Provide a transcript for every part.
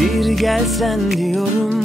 Bir gelsen diyorum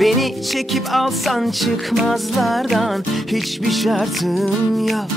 Beni çekip alsan çıkmazlardan Hiçbir şartım yok.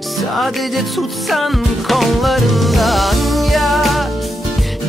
Sadece tutsan kollarından ya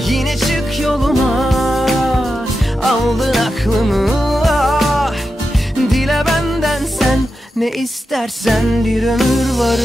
Yine çık yoluma Aldın aklımı. Ah Dile benden sen Ne istersen bir ömür varım.